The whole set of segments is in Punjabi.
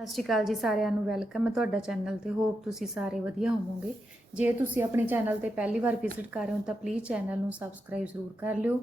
ਸਤਿ ਸ਼੍ਰੀ ਅਕਾਲ ਜੀ ਸਾਰਿਆਂ ਨੂੰ, ਵੈਲਕਮ ਹੈ ਤੁਹਾਡਾ ਚੈਨਲ ਤੇ। ਹੋਪ ਤੁਸੀਂ ਸਾਰੇ ਵਧੀਆ ਹੋਵੋਗੇ। ਜੇ ਤੁਸੀਂ ਆਪਣੇ ਚੈਨਲ ਤੇ ਪਹਿਲੀ ਵਾਰ ਵਿਜ਼ਿਟ ਕਰ ਰਹੇ ਹੋ ਤਾਂ ਪਲੀਜ਼ ਚੈਨਲ ਨੂੰ ਸਬਸਕ੍ਰਾਈਬ ਜ਼ਰੂਰ ਕਰ ਲਿਓ।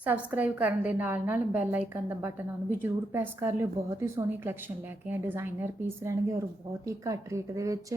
ਸਬਸਕ੍ਰਾਈਬ ਕਰਨ ਦੇ ਨਾਲ ਨਾਲ ਬੈਲ ਆਈਕਨ ਦਾ ਬਟਨ ਉਹਨੂੰ ਵੀ ਜ਼ਰੂਰ ਪ੍ਰੈਸ ਕਰ ਲਿਓ। ਬਹੁਤ ਹੀ ਸੋਹਣੀ ਕਲੈਕਸ਼ਨ ਲੈ ਕੇ ਆਏ। ਡਿਜ਼ਾਈਨਰ ਪੀਸ ਰਹਿਣਗੇ ਔਰ ਬਹੁਤ ਹੀ ਘੱਟ ਰੇਟ ਦੇ ਵਿੱਚ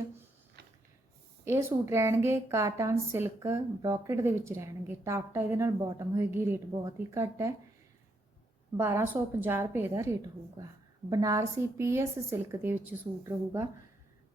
ਇਹ ਸੂਟ ਰਹਿਣਗੇ। ਕਾਟਨ ਸਿਲਕ ਬ੍ਰੋਕੇਟ ਦੇ ਵਿੱਚ ਰਹਿਣਗੇ। ਟਾਫਟਾ ਇਹਦੇ ਨਾਲ ਬਾਟਮ ਹੋਏਗੀ। ਰੇਟ ਬਹੁਤ ਹੀ ਘੱਟ ਹੈ। 1250 ਰੁਪਏ ਦਾ ਰੇਟ ਹੋਊਗਾ। ਬਨਾਰਸੀ ਪੀਐਸ ਸਿਲਕ ਦੇ ਵਿੱਚ ਸੂਟ ਰਹੂਗਾ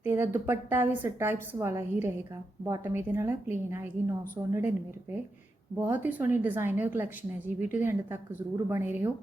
ਤੇ ਇਹਦਾ ਦੁਪੱਟਾ ਵੀ ਸਟ੍ਰਾਈਪਸ ਵਾਲਾ ਹੀ ਰਹੇਗਾ। ਬਾਟਮ ਇਹਦੇ ਨਾਲ ਪਲੇਨ ਆਏਗੀ 999 ਰੁਪਏ। ਬਹੁਤ ਹੀ ਸੋਹਣੀ ਡਿਜ਼ਾਈਨਰ ਕਲੈਕਸ਼ਨ ਹੈ ਜੀ। ਵੀਡੀਓ ਦੇ ਐਂਡ ਤੱਕ ਜ਼ਰੂਰ ਬਣੇ ਰਹੋ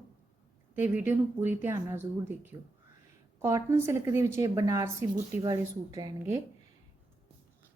ਤੇ ਵੀਡੀਓ ਨੂੰ ਪੂਰੀ ਧਿਆਨ ਨਾਲ ਜ਼ਰੂਰ ਦੇਖਿਓ। ਕਾਟਨ ਸਿਲਕ ਦੇ ਵਿੱਚ ਇਹ ਬਨਾਰਸੀ ਬੂਟੀ ਵਾਲੇ ਸੂਟ ਰਹਿਣਗੇ।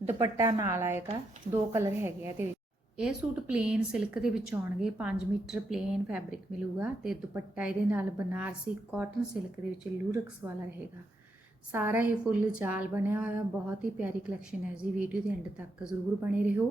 ਦੁਪੱਟਾ ਨਾਲ ਆਏਗਾ। ਦੋ ਕਲਰ ਹੈਗੇ ਆ ਇਹਦੇ ਵਿੱਚ। ਇਹ ਸੂਟ ਪਲੇਨ ਸਿਲਕ ਦੇ ਵਿੱਚ ਆਉਣਗੇ 5 ਮੀਟਰ ਪਲੇਨ ਫੈਬਰਿਕ ਮਿਲੂਗਾ ਤੇ ਦੁਪੱਟਾ ਇਹਦੇ ਨਾਲ ਬਨਾਰਸੀ ਕਾਟਨ ਸਿਲਕ ਦੇ ਵਿੱਚ ਲੂਰਕਸ ਵਾਲਾ ਰਹੇਗਾ। ਸਾਰਾ ਇਹ ਫੁੱਲ ਜਾਲ ਬਣਿਆ ਹੋਇਆ, ਬਹੁਤ ਹੀ ਪਿਆਰੀ ਕਲੈਕਸ਼ਨ ਹੈ ਜੀ ਵੀਡੀਓ ਦੇ ਐਂਡ ਤੱਕ ਜ਼ਰੂਰ ਬਣੇ ਰਹੋ।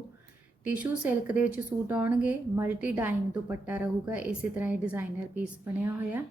ਟਿਸ਼ੂ ਸਿਲਕ ਦੇ ਵਿੱਚ ਸੂਟ ਆਉਣਗੇ ਮਲਟੀ ਡਾਈਂਗ ਦੁਪੱਟਾ ਰਹੂਗਾ, ਇਸੇ ਤਰ੍ਹਾਂ ਇਹ ਡਿਜ਼ਾਈਨਰ ਪੀਸ ਬਣਿਆ ਹੋਇਆ।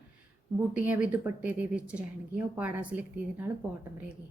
ਬੂਟੀਆਂ ਵੀ ਦੁਪੱਟੇ ਦੇ ਵਿੱਚ ਰਹਿਣਗੀਆਂ, ਉਹ ਪਾੜਾ ਸਿਲਕ ਦੀ ਦੇ ਨਾਲ ਬਾਟਮ ਰਹੇਗੀ।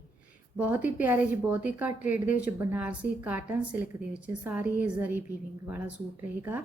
ਬਹੁਤ ਹੀ ਪਿਆਰੇ ਜੀ, ਬਹੁਤ ਹੀ ਘੱਟ ਰੇਟ ਦੇ ਵਿੱਚ ਬਨਾਰਸੀ ਕਾਟਨ ਸਿਲਕ ਦੇ ਵਿੱਚ ਸਾਰੀ ਇਹ ਜ਼ਰੀ ਵੀਵਿੰਗ ਵਾਲਾ ਸੂਟ ਰਹੇਗਾ।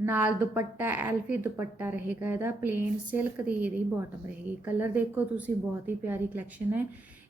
ਨਾਲ ਦੁਪੱਟਾ, ਐਲਫੀ ਦੁਪੱਟਾ ਰਹੇਗਾ ਇਹਦਾ ਪਲੇਨ ਸਿਲਕ ਦੀ ਇਹਦੀ ਬਾਟਮ ਰਹੇਗੀ। ਕਲਰ ਦੇਖੋ ਤੁਸੀਂ, ਬਹੁਤ ਹੀ ਪਿਆਰੀ ਕਲੈਕਸ਼ਨ ਹੈ।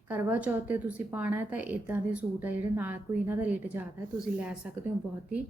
ਕਰਵਾ ਚੌਥ ਤੇ ਤੁਸੀਂ ਪਾਣਾ ਹੈ ਤਾਂ ਇਦਾਂ ਦੇ ਸੂਟ ਆ ਜਿਹੜੇ ਨਾਲ ਕੋਈ ਇਹਨਾਂ ਦਾ ਰੇਟ ਜ਼ਿਆਦਾ ਹੈ, ਤੁਸੀਂ ਲੈ ਸਕਦੇ ਹੋ। ਬਹੁਤ ਹੀ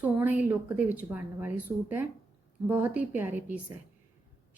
ਸੋਹਣੇ ਲੁੱਕ ਦੇ ਵਿੱਚ ਬਣਨ ਵਾਲੇ ਸੂਟ ਹੈ। ਬਹੁਤ ਹੀ ਪਿਆਰੇ ਪੀਸ ਹੈ।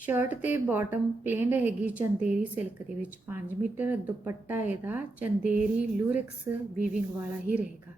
ਸ਼ਰਟ ਤੇ ਬਾਟਮ ਪਲੇਨ ਰਹੇਗੀ ਚੰਦੇਰੀ ਸਿਲਕ ਦੇ ਵਿੱਚ। 5 ਮੀਟਰ ਦੁਪੱਟਾ ਇਹਦਾ ਚੰਦੇਰੀ ਲੂਰਿਕਸ ਵੀਵਿੰਗ ਵਾਲਾ ਹੀ ਰਹੇਗਾ।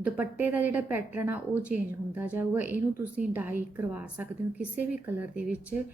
ਦੁਪੱਟੇ ਦਾ ਜਿਹੜਾ ਪੈਟਰਨ ਆ, ਉਹ ਚੇਂਜ ਹੁੰਦਾ ਜਾਊਗਾ। ਇਹਨੂੰ ਤੁਸੀਂ ਡਾਈ ਕਰਵਾ ਸਕਦੇ ਹੋ। ਕਿਸੇ ਵੀ ਕਲਰ ਦੇ ਵਿੱਚ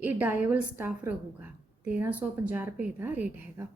ਇਹ ਡਾਈਬਲ ਸਟਾਫ ਰਹੂਗਾ। 1350 ਰੁਪਏ ਦਾ ਰੇਟ ਹੈਗਾ।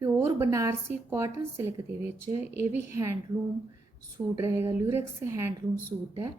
ਪਿਓਰ ਬਨਾਰਸੀ ਕਾਟਨ ਸਿਲਕ ਦੇ ਵਿੱਚ ਇਹ ਵੀ ਹੈਂਡਲੂਮ ਸੂਟ ਰਹੇਗਾ। ਲੂਰਿਕਸ ਹੈਂਡਲੂਮ ਸੂਟ ਹੈ।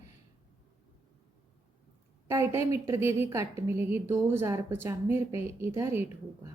2.5 ਮੀਟਰ ਦੀ ਇਹਦੀ ਕੱਟ ਮਿਲੇਗੀ 2095 ਰੁਪਏ ਇਹਦਾ ਰੇਟ ਹੋਊਗਾ।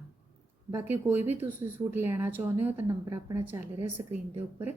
ਬਾਕੀ ਕੋਈ ਵੀ ਤੁਸੀਂ ਸੂਟ ਲੈਣਾ ਚਾਹੁੰਦੇ ਹੋ ਤਾਂ ਨੰਬਰ ਆਪਣਾ ਚੱਲ ਰਿਹਾ ਸਕਰੀਨ ਦੇ ਉੱਪਰ।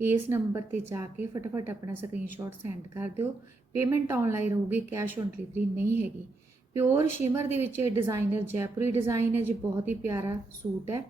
ਇਸ ਨੰਬਰ ਤੇ ਜਾ ਕੇ ਫਟਾਫਟ ਆਪਣਾ ਸਕਰੀਨਸ਼ਾਟ ਸੈਂਡ ਕਰ ਦਿਓ। ਪੇਮੈਂਟ ਆਨਲਾਈਨ ਰਹੂਗੀ ਕੈਸ਼ ਔਨ ਡਿਲੀਵਰੀ ਨਹੀਂ ਹੈਗੀ। ਪਿਓਰ ਸ਼ਿਮਰ ਦੇ ਵਿੱਚ ਇਹ ਡਿਜ਼ਾਈਨਰ ਜੈਪੁਰੀ ਡਿਜ਼ਾਈਨ ਹੈ ਜੀ, ਬਹੁਤ ਹੀ ਪਿਆਰਾ ਸੂਟ ਹੈ।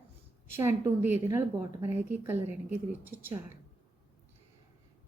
ਸ਼ੈਂਟੂਨ ਦੀ ਇਹਦੇ ਨਾਲ ਬਾਟਮ ਰਹੇਗੀ ਕਲਰ ਰਹਿਣਗੇ ਇਹਦੇ ਵਿੱਚ ਚਾਰ।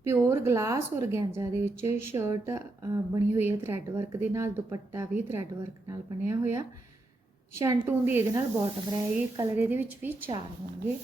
ਪਿਓਰ ਗਲਾਸ ਔਰਗੈਂਜਾ ਦੇ ਵਿੱਚ ਸ਼ਰਟ ਬਣੀ ਹੋਈ ਹੈ ਥ੍ਰੈਡ ਵਰਕ ਦੇ ਨਾਲ, ਦੁਪੱਟਾ ਵੀ ਥ੍ਰੈਡ ਵਰਕ ਨਾਲ ਬਣਿਆ ਹੋਇਆ। ਸ਼ੈਂਟੂਨ ਦੀ ਇਹਦੇ ਨਾਲ ਬਾਟਮ ਰਹੇਗੀ ਕਲਰ ਇਹਦੇ ਵਿੱਚ ਵੀ ਚਾਰ ਹੋਣਗੇ।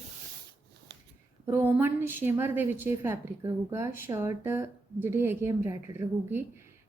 ਰੋਮਨ ਸ਼ਿਮਰ ਦੇ ਵਿੱਚ ਇਹ ਫੈਬਰਿਕ ਰਹੂਗਾ ਸ਼ਰਟ ਜਿਹੜੀ ਹੈਗੀ ਐਮਬ੍ਰਾਇਡਰਡ ਰਹੂਗੀ।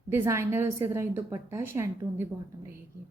ਡਿਜ਼ਾਈਨਰ ਉਸੇ ਤਰ੍ਹਾਂ ਹੀ ਦੁਪੱਟਾ ਸ਼ੈਂਟੂਨ ਦੀ ਬਾਟਮ ਰਹੇਗੀ।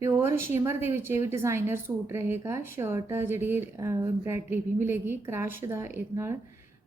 ਪਿਓਰ ਸ਼ਿਮਰ ਦੇ ਵਿੱਚ ਇਹ ਵੀ ਡਿਜ਼ਾਈਨਰ ਸੂਟ ਰਹੇਗਾ ਸ਼ਰਟ ਜਿਹੜੀ ਐਮਬ੍ਰਾਇਡਰੀ ਵੀ ਮਿਲੇਗੀ ਕ੍ਰਸ਼ ਦਾ ਇਹਦੇ ਨਾਲ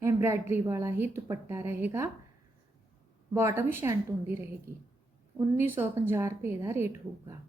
ਐਮਬ੍ਰਾਇਡਰੀ ਵਾਲਾ ਹੀ ਦੁਪੱਟਾ ਰਹੇਗਾ। ਬਾਟਮ ਸ਼ੈਂਟੂਨ ਦੀ ਰਹੇਗੀ। 1950 ਰੁਪਏ ਦਾ ਰੇਟ ਹੋਊਗਾ।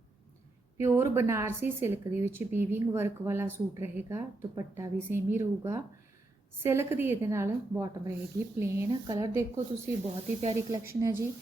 ਪਿਓਰ ਬਨਾਰਸੀ ਸਿਲਕ ਦੇ ਵਿੱਚ ਵੀਵਿੰਗ ਵਰਕ ਵਾਲਾ ਸੂਟ ਰਹੇਗਾ। ਦੁਪੱਟਾ ਵੀ ਸੇਮ ਹੀ ਰਹੂਗਾ। ਸਿਲਕ ਦੀ ਇਹਦੇ ਨਾਲ ਬਾਟਮ ਰਹੇਗੀ ਪਲੇਨ ਕਲਰ ਦੇਖੋ ਤੁਸੀਂ, ਬਹੁਤ ਹੀ ਪਿਆਰੀ ਕਲੈਕਸ਼ਨ ਹੈ ਜੀ।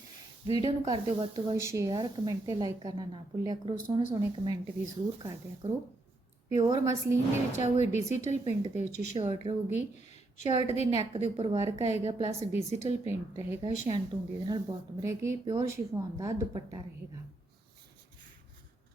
ਵੀਡੀਓ ਨੂੰ ਕਰ ਦਿਓ ਵੱਧ ਤੋਂ ਵੱਧ ਸ਼ੇਅਰ ਕਮੈਂਟ ਤੇ ਲਾਈਕ ਕਰਨਾ ਨਾ ਭੁੱਲਿਆ ਕਰੋ। ਸੋਹਣੇ ਸੋਹਣੇ ਕਮੈਂਟ ਵੀ ਜ਼ਰੂਰ ਕਰ ਦਿਆ ਕਰੋ। ਪਿਓਰ ਮਸਲੀਨ ਦੇ ਵਿੱਚ ਆਉਏ ਡਿਜੀਟਲ ਪ੍ਰਿੰਟ ਦੇ ਵਿੱਚ ਸ਼ਰਟ ਰਹੂਗੀ। ਸ਼ਰਟ ਦੇ ਨੈਕ ਦੇ ਉੱਪਰ ਵਰਕ ਆਏਗਾ ਪਲੱਸ ਡਿਜੀਟਲ ਪ੍ਰਿੰਟ ਰਹੇਗਾ ਸ਼ੈਂਟੂਨ ਦੀ ਇਹਦੇ ਨਾਲ ਬਾਟਮ ਰਹੇਗੀ ਪਿਓਰ ਸ਼ਿਫੋਨ ਦਾ ਦੁਪੱਟਾ ਰਹੇਗਾ।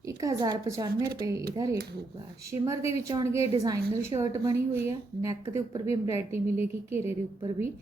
1095 ਰੁਪਏ ਇਹਦਾ ਰੇਟ ਹੋਊਗਾ। ਸ਼ਿਮਰ ਦੇ ਵਿੱਚ ਆਉਣਗੇ ਡਿਜ਼ਾਈਨਰ ਸ਼ਰਟ ਬਣੀ ਹੋਈ ਹੈ ਨੈਕ ਦੇ ਉੱਪਰ ਵੀ ਐਮਬ੍ਰਾਇਡਰੀ ਮਿਲੇਗੀ, ਘੇਰੇ ਦੇ ਉੱਪਰ ਵੀ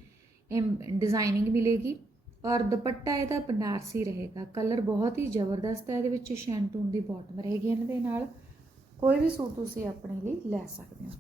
ਡਿਜ਼ਾਈਨਿੰਗ ਮਿਲੇਗੀ। ਔਰ ਦੁਪੱਟਾ ਇਹਦਾ ਬਨਾਰਸੀ ਰਹੇਗਾ। ਕਲਰ ਬਹੁਤ ਹੀ ਜ਼ਬਰਦਸਤ ਹੈ, ਇਹਦੇ ਵਿੱਚ ਸ਼ੈਂਟੂਨ ਦੀ ਬਾਟਮ ਰਹੇਗੀ ਇਹਨਾਂ ਦੇ ਨਾਲ। ਕੋਈ ਵੀ ਸੂਟ ਤੁਸੀਂ ਆਪਣੇ ਲਈ ਲੈ ਸਕਦੇ ਹੋ।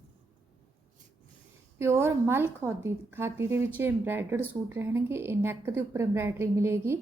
ਪਿਓਰ ਮਲ ਖਾਦੀ ਖਾਦੀ ਦੇ ਵਿੱਚ ਐਮਬ੍ਰਾਇਡਰਡ ਸੂਟ ਰਹਿਣਗੇ, ਇਹ ਨੈਕ ਦੇ ਉੱਪਰ ਐਮਬ੍ਰਾਇਡਰੀ ਮਿਲੇਗੀ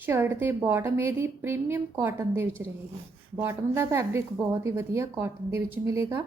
ਸ਼ਰਟ ਤੇ ਬਾਟਮ ਇਹਦੀ ਪ੍ਰੀਮੀਅਮ ਕਾਟਨ ਦੇ ਵਿੱਚ ਰਹੇਗੀ। ਬਾਟਮ ਦਾ ਫੈਬਰਿਕ ਬਹੁਤ ਹੀ ਵਧੀਆ ਕਾਟਨ ਦੇ ਵਿੱਚ ਮਿਲੇਗਾ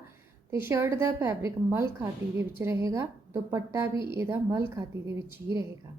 ਤੇ ਸ਼ਰਟ ਦਾ ਫੈਬਰਿਕ ਮਲ ਖਾਦੀ ਦੇ ਵਿੱਚ ਰਹੇਗਾ, ਦੁਪੱਟਾ ਵੀ ਇਹਦਾ ਮਲ ਖਾਦੀ ਦੇ ਵਿੱਚ ਹੀ ਰਹੇਗਾ।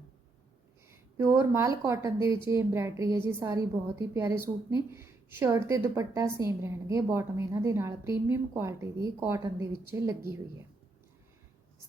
ਪਿਓਰ ਮਲ ਕਾਟਨ ਦੇ ਵਿੱਚ ਇਹ ਐਮਬ੍ਰਾਇਡਰੀ ਹੈ ਜੀ, ਸਾਰੀ ਬਹੁਤ ਹੀ ਪਿਆਰੇ ਸੂਟ ਨੇ ਸ਼ਰਟ ਤੇ ਦੁਪੱਟਾ ਸੇਮ ਰਹਿਣਗੇ ਬਾਟਮ ਇਹਨਾਂ ਦੇ ਨਾਲ ਪ੍ਰੀਮੀਅਮ ਕੁਆਲਿਟੀ ਦੀ ਕਾਟਨ ਦੇ ਵਿੱਚ ਲੱਗੀ ਹੋਈ ਹੈ।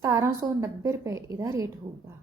1790 ਰੁਪਏ ਇਹਦਾ ਰੇਟ ਹੋਊਗਾ।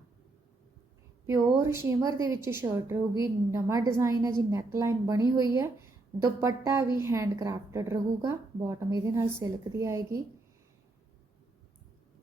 ਪਿਓਰ ਸ਼ਿਮਰ ਦੇ ਵਿੱਚ ਸ਼ਰਟ ਰਹੂਗੀ, ਨਵਾਂ ਡਿਜ਼ਾਈਨ ਹੈ ਜੀ ਨੈਕ ਲਾਈਨ ਬਣੀ ਹੋਈ ਹੈ। ਦੁਪੱਟਾ ਵੀ ਹੈਂਡ ਕਰਾਫਟਡ ਰਹੂਗਾ ਬਾਟਮ ਇਹਦੇ ਨਾਲ ਸਿਲਕ ਦੀ ਆਏਗੀ।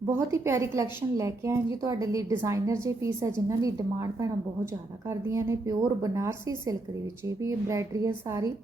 ਬਹੁਤ ਹੀ ਪਿਆਰੀ ਕਲੈਕਸ਼ਨ ਲੈ ਕੇ ਆਏ ਜੀ ਤੁਹਾਡੇ ਲਈ ਡਿਜ਼ਾਈਨਰ ਜੇ ਪੀਸ ਹੈ, ਜਿਨ੍ਹਾਂ ਦੀ ਡਿਮਾਂਡ ਪੈਣਾ ਬਹੁਤ ਜ਼ਿਆਦਾ ਕਰਦੀਆਂ ਨੇ। ਪਿਓਰ ਬਨਾਰਸੀ ਸਿਲਕ ਦੇ ਵਿੱਚ ਇਹ ਵੀ ਐਮਬ੍ਰਾਇਡਰੀ ਹੈ ਸਾਰੀ।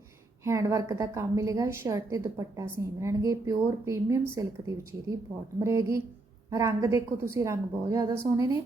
ਹੈਂਡ ਵਰਕ ਦਾ ਕੰਮ ਮਿਲੇਗਾ ਸ਼ਰਟ ਤੇ ਦੁਪੱਟਾ ਸੇਮ ਰਹਿਣਗੇ। ਪਿਓਰ ਪ੍ਰੀਮੀਅਮ ਸਿਲਕ ਦੇ ਵਿੱਚ ਇਹਦੀ ਬਾਟਮ ਰਹੇਗੀ। ਰੰਗ ਦੇਖੋ ਤੁਸੀਂ, ਰੰਗ ਬਹੁਤ ਜ਼ਿਆਦਾ ਸੋਹਣੇ ਨੇ।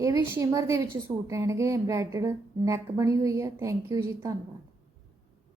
ਇਹ ਵੀ ਸ਼ਿਮਰ ਦੇ ਵਿੱਚ ਸੂਟ ਰਹਿਣਗੇ ਐਮਬ੍ਰਾਇਡਰਡ ਨੈਕ ਬਣੀ ਹੋਈ ਹੈ। ਥੈਂਕ ਯੂ ਜੀ, ਧੰਨਵਾਦ।